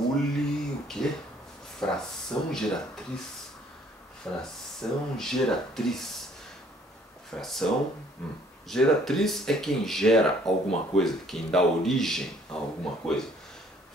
calcule o que? Fração geratriz. Fração geratriz. Fração hum. geratriz é quem gera alguma coisa, quem dá origem a alguma coisa.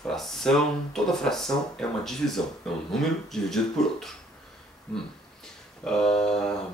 Fração, toda fração é uma divisão, é um número dividido por outro. Hum. Ah,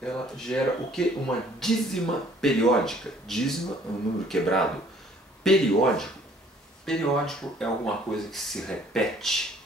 ela gera o que? Uma dízima periódica. Dízima é um número quebrado. Periódico. Periódico é alguma coisa que se repete.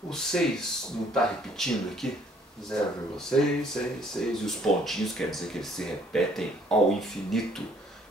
O 6 não está repetindo aqui? 0,666 e os pontinhos quer dizer que eles se repetem ao infinito.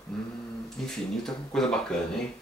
Hum, infinito é uma coisa bacana, hein?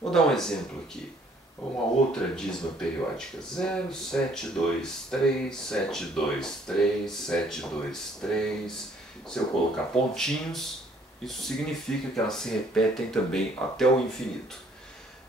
Vou dar um exemplo aqui. Uma outra dízima periódica. 0723723723723. Se eu colocar pontinhos, isso significa que elas se repetem também até o infinito.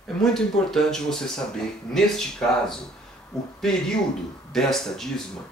É muito importante você saber, neste caso, o período desta dízima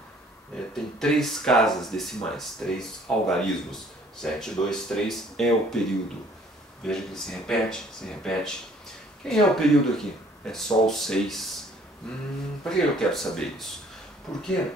é, tem três casas decimais, três algarismos. 7, 2, 3 é o período. Veja que se repete, se repete. Quem é o período aqui? É só o 6. Hum, para que eu quero saber isso? Porque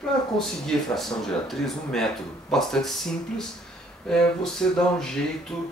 para conseguir a fração geratriz, um método bastante simples é você dar um jeito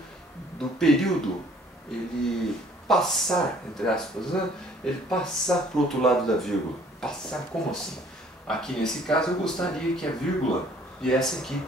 do período ele passar, entre aspas, né? ele passar para o outro lado da vírgula. Passar como assim? Aqui nesse caso eu gostaria que a vírgula viesse aqui,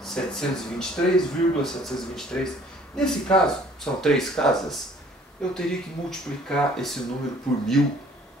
723,723. Nesse caso, são três casas, eu teria que multiplicar esse número por mil,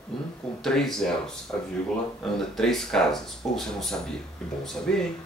um com três zeros. A vírgula anda três casas. Ou você não sabia? É bom saber, hein?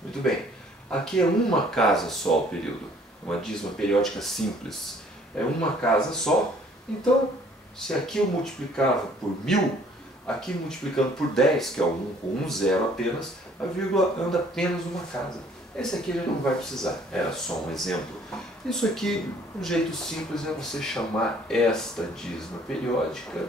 Muito bem. Aqui é uma casa só o período, uma dízima periódica simples. É uma casa só, então se aqui eu multiplicava por mil, aqui multiplicando por 10, que é o 1 com um zero apenas, a vírgula anda apenas uma casa. Esse aqui gente não vai precisar, era só um exemplo. Isso aqui, um jeito simples é você chamar esta dízima periódica,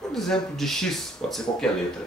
por exemplo, de x, pode ser qualquer letra.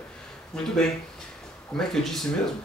Muito bem, como é que eu disse mesmo?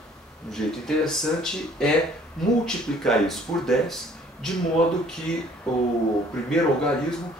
Um jeito interessante é multiplicar isso por 10, de modo que o primeiro algarismo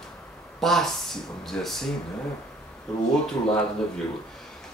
passe, vamos dizer assim, né, pelo outro lado da vírgula.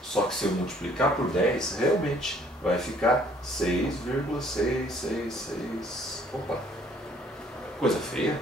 Só que se eu multiplicar por 10, realmente vai ficar 6,666. Opa! Coisa feia.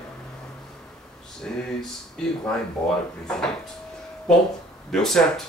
6 e vai embora para o infinito. Bom, deu certo.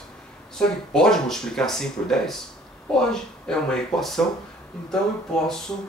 Só que pode multiplicar assim por 10? Pode, é uma equação, então eu posso,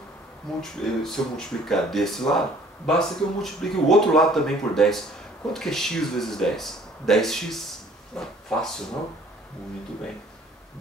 se eu multiplicar desse lado, basta que eu multiplique o outro lado também por 10. Quanto que é x vezes 10? 10x. Ah, fácil, não? Muito bem.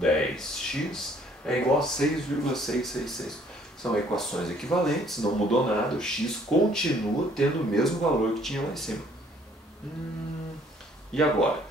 10x é igual a 6,666. São equações equivalentes, não mudou nada, o x continua tendo o mesmo valor que tinha lá em cima. Hum, e agora?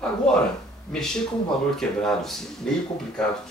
Agora, mexer com um valor quebrado, assim, meio complicado.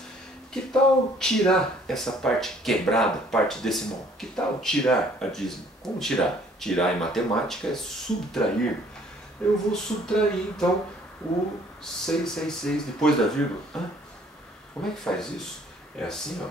Que tal tirar essa parte quebrada, parte decimal? Que tal tirar a dízima? Como tirar? Tirar em matemática é subtrair. Eu vou subtrair então o 666 depois da vírgula. Hã? Como é que faz isso? É assim, ó.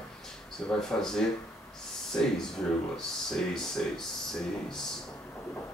Você vai fazer 6,666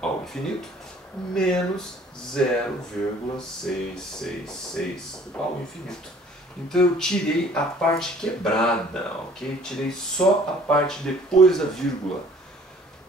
ao infinito menos 0,666 ao infinito. Então eu tirei a parte quebrada, ok? Tirei só a parte depois da vírgula.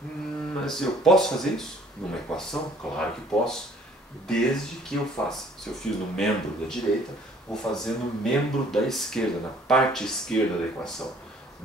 Hum, mas eu posso fazer isso numa equação? Claro que posso, desde que eu faça. Se eu fiz no membro da direita, vou fazer no membro da esquerda, na parte esquerda da equação.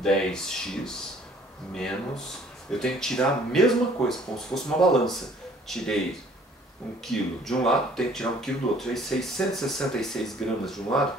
10x menos... Eu tenho que tirar a mesma coisa, como se fosse uma balança. Tirei um quilo de um lado, tenho que tirar um quilo do outro. Tirei 666 gramas de um lado,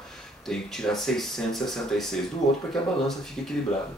tenho que tirar 666 do outro para que a balança fique equilibrada.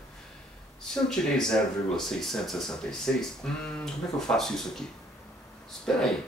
Se eu tirei 0,666, hum, como é que eu faço isso aqui? Espera aí,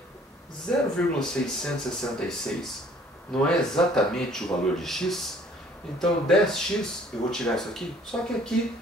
0,666 não é exatamente o valor de x? Então 10x, eu vou tirar isso aqui, só que aqui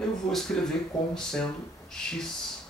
eu vou escrever como sendo x.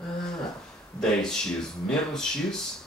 Ah, 10x menos x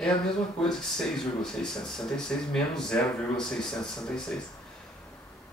é a mesma coisa que 6,666 menos 0,666.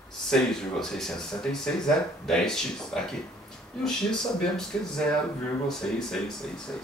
6,666 é 10x aqui. E o x sabemos que é 0,6666.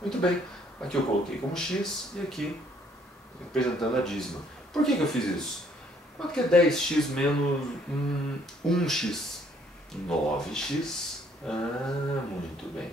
Muito bem, aqui eu coloquei como x e aqui representando a dízima. Por que, que eu fiz isso? Quanto que é 10x menos hum, 1x? 9x. Ah, muito bem.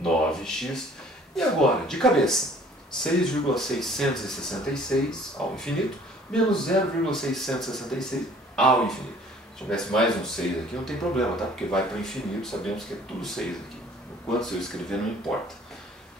9x. E agora, de cabeça, 6,666 ao infinito, menos 0,666 ao infinito. Se tivesse mais um 6 aqui, não tem problema, tá? Porque vai para o infinito, sabemos que é tudo 6 aqui. O quanto eu escrever não importa.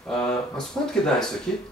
Ah, mas quanto que dá isso aqui?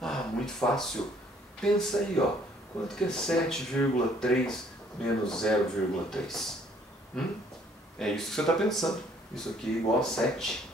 Ah, muito fácil. Pensa aí, ó. Quanto que é 7,3 menos 0,3? Hum? É isso que você está pensando. Isso aqui é igual a 7.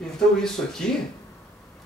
Então isso aqui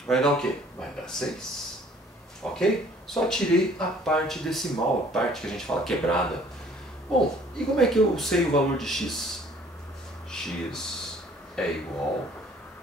vai dar o quê? Vai dar 6. Ok? Só tirei a parte decimal, a parte que a gente fala quebrada. Bom, e como é que eu sei o valor de x? x é igual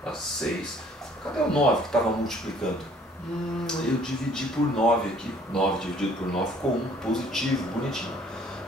a 6. Cadê o 9 que estava multiplicando? Hum, eu dividi por 9 aqui. 9 dividido por 9 ficou 1, positivo, bonitinho.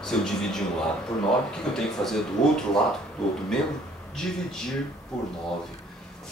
Se eu dividir um lado por 9, o que eu tenho que fazer do outro lado, do outro membro? Dividir por 9.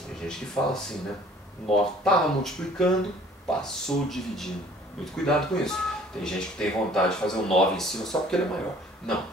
Tem gente que fala assim, né? 9 estava multiplicando, passou dividindo. Muito cuidado com isso. Tem gente que tem vontade de fazer um 9 em cima só porque ele é maior. Não.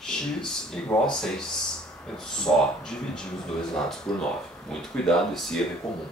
x igual a 6. Eu só dividir os dois lados por 9. Muito cuidado, esse erro é comum.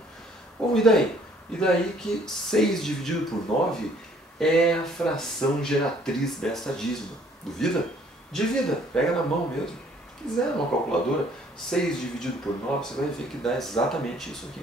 Bom, e daí? E daí que 6 dividido por 9 é a fração geratriz dessa dízima. Duvida? Divida, pega na mão mesmo. Se quiser uma calculadora, 6 dividido por 9, você vai ver que dá exatamente isso aqui.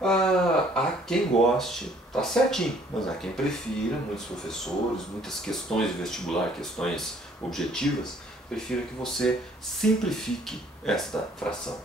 Ah, há quem goste, tá certinho, mas há quem prefira, muitos professores, muitas questões de vestibular, questões objetivas, prefira que você simplifique esta fração.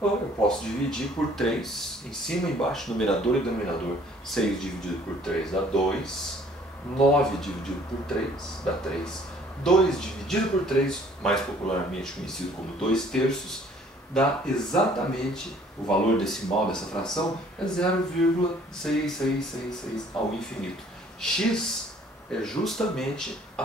Ou eu posso dividir por 3, em cima e embaixo, numerador e denominador. 6 dividido por 3 dá 2, 9 dividido por 3 dá 3, 2 dividido por 3, mais popularmente conhecido como 2 terços, dá exatamente o valor decimal dessa fração é 0,6666 ao infinito. x é justamente a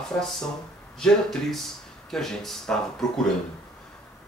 fração geratriz que a gente estava procurando.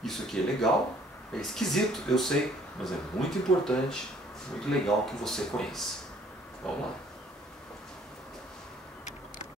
Isso aqui é legal, é esquisito, eu sei, mas é muito importante, muito legal que você conheça. Vamos lá.